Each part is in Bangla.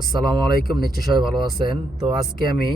আসসালামু আলাইকুম, নিশ্চয় সবাই ভালো আছেন। তো আজকে আমি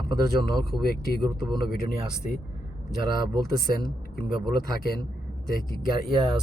আপনাদের জন্য খুবই একটি গুরুত্বপূর্ণ ভিডিও নিয়ে আসছি। যারা বলতেছেন কিংবা বলে থাকেন যে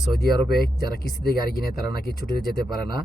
সৌদি আরবে যারা কিস্তিতে গাড়ি কিনে তারা নাকি ছুটিতে যেতে পারে না।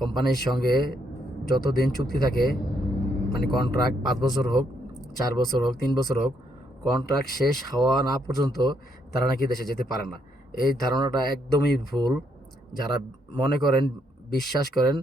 কোম্পানির সঙ্গে যতদিন চুক্তি থাকে মানে কন্ট্রাক্ট পাঁচ বছর হোক, চার বছর হোক, তিন বছর হোক কন্ট্রাক্ট শেষ হওয়া না পর্যন্ত তারা নাকি দেশে যেতে পারে না। এই ধারণাটা একদমই ভুল। যারা মনে করেন, বিশ্বাস করেন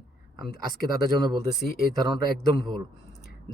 আজকে তাদের জন্য বলতেছি, এই ধারণাটা একদম ভুল।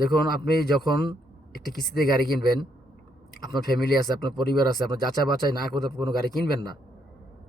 দেখুন, আপনি যখন একটি কিস্তিতে গাড়ি কিনবেন, আপনার ফ্যামিলি আছে, আপনার পরিবার আছে, আপনার যাচাই বাছাই না করে কোনো গাড়ি কিনবেন না।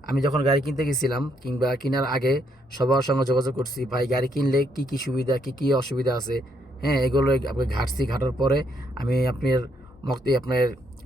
আমি যখন গাড়ি কিনতে গেছিলাম, কিংবা কেনার আগে সবার সঙ্গে যোগাযোগ করছি, ভাই, গাড়ি কিনলে কি কি সুবিধা, কি কি অসুবিধা আছে? হ্যাঁ এগুলো আপনি ঘাটছি, ঘাটার পরে আমি আপনার মক্তি আপনার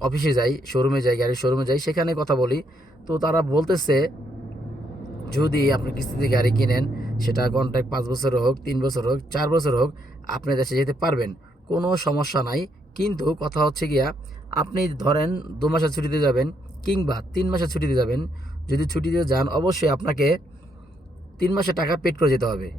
অফিসে যাই শোরুমে যাই, গাড়ির শোরুমে যাই, সেখানে কথা বলি। তো তারা বলতেছে যদি আপনি কিস্তিতে গাড়ি কিনেন সেটা কন্ট্রাক্ট পাঁচ বছর হোক, তিন বছর হোক, চার বছর হোক, আপনি দেশে যেতে পারবেন। কোনো সমস্যা নাই। কিন্তু কথা হচ্ছে গিয়া, আপনি ধরেন দু মাসের ছুটিতে যাবেন কিংবা তিন মাসের ছুটিতে যাবেন, যদি ছুটিতে যান, অবশ্যই আপনাকে তিন মাসে টাকা পেড করে যেতে হবে।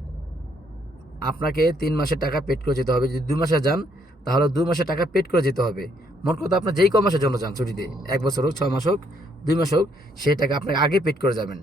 আপনাকে তিন মাসের টাকা পেড করে যেতে হবে। যদি দু মাসে যান, তাহলে দু মাসের টাকা পেড করে যেতে হবে। মোট কথা আপনার যেই ক মাসের জন্য যান ছুটিতে, এক বছর হোক, ছয় মাস হোক, দুই মাস হোক, সেই টাকা আপনাকে আগে পেড করে যাবেন।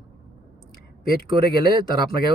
পেড করে গেলে তারা আপনাকে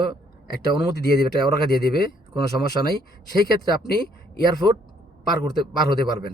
একটা অনুমতি দিয়ে দেবে, একটা ওরাকা দিয়ে দেবে, কোনো সমস্যা নেই। সেই ক্ষেত্রে আপনি এয়ারপোর্ট পার করতে, পার হতে পারবেন।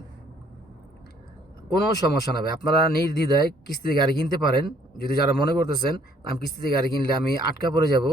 কোনো সমস্যা না ভাই। আপনারা নির্দ্বিধায় কিস্তিতে গাড়ি কিনতে পারেন। যদি যারা মনে করতেছেন, আমি কিস্তিতে গাড়ি কিনলে আমি আটকা পড়ে যাব,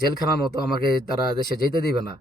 জেলখানার মতো আমাকে তারা দেশে যেতে দিবে না,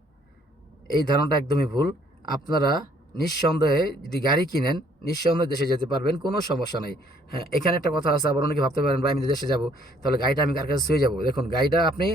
এই ধারণাটা একদমই ভুল। আপনারা নিঃসন্দেহে যদি গাড়ি কিনেন, নিঃসন্দেহে দেশে যেতে পারবেন, কোনো সমস্যা নেই। হ্যাঁ এখানে একটা কথা আছে, আবার অনেকে ভাবতে পারেন, ভাই, আমি দেশে যাব, তাহলে গাড়িটা আমি কার কাছে শুয়ে যাব? দেখুন, গাড়িটা আপনি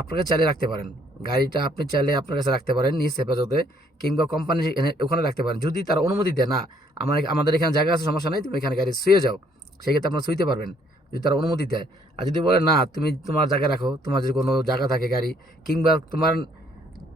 আপনাকে চালিয়ে রাখতে পারেন। গাড়িটা আপনি চাইলে আপনার কাছে রাখতে পারেন, নিজ হেফাজতে, কিংবা কোম্পানি ওখানে রাখতে পারেন। যদি তারা অনুমতি দেয় না, আমার আমাদের এখানে জায়গা আছে, সমস্যা নেই, তুমি এখানে গাড়ি শুয়ে যাও। সেক্ষেত্রে আপনার শুইতে পারবেন, যদি তারা অনুমতি দেয়। আর যদি বলে, না, তুমি তোমার জায়গায় রাখো, তোমার যদি কোনো জায়গা থাকে গাড়ি, কিংবা তোমার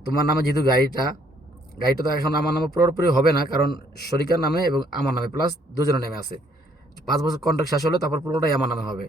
তোমার নামে যেহেতু গাড়িটা গাড়িটা তো এখন আমার নামে পুরোপুরি হবে না, কারণ শরিকার নামে এবং আমার নামে প্লাস দুজনের নামে আছে। পাঁচ বছর কন্ট্রাক্ট শেষ হলে তারপর পুরোটাই আমার নামে হবে।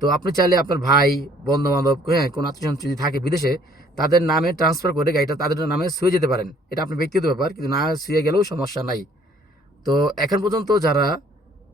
তো আপনি চাইলে আপনার ভাই বন্ধু বান্ধব হ্যাঁ কোনো আত্মীয় যদি থাকে বিদেশে, তাদের নামে ট্রান্সফার করে গাড়িটা তাদের নামে শুয়ে যেতে পারেন। এটা আপনার ব্যক্তিগত ব্যাপার, কিন্তু না শুয়ে গেলেও সমস্যা নাই। তো এখন পর্যন্ত যারা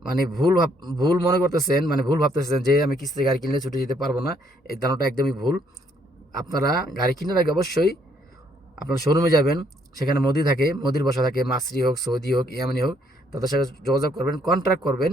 মানে ভুল ভাব, ভুল মনে করতেছেন মানে ভুল ভাবতেছেন যে আমি কিস্তিতে গাড়ি কিনলে ছুটে যেতে পারব না, এই ধারণাটা একদমই ভুল। আপনারা গাড়ি কেনার আগে অবশ্যই আপনার শোরুমে যাবেন সেখানে মোদি থাকে, মোদির বসা থাকে, মাসরি হোক, সৌদি হোক, ইয়ামানি হোক, তাদের সাথে যোগাযোগ করবেন কন্ট্রাক্ট করবেন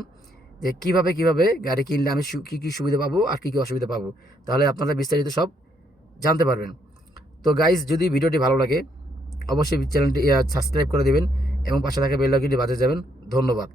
যে কীভাবে কীভাবে গাড়ি কিনলে আমি কী কী সুবিধা পাবো আর কী কী অসুবিধা পাবো। তাহলে আপনারা বিস্তারিত সব জানতে পারবেন। তো গাইজ যদি ভিডিওটি ভালো লাগে, অবশ্যই চ্যানেলটি সাবস্ক্রাইব করে দেবেন এবং পাশে থাকা বেল বাজে যাবেন। ধন্যবাদ।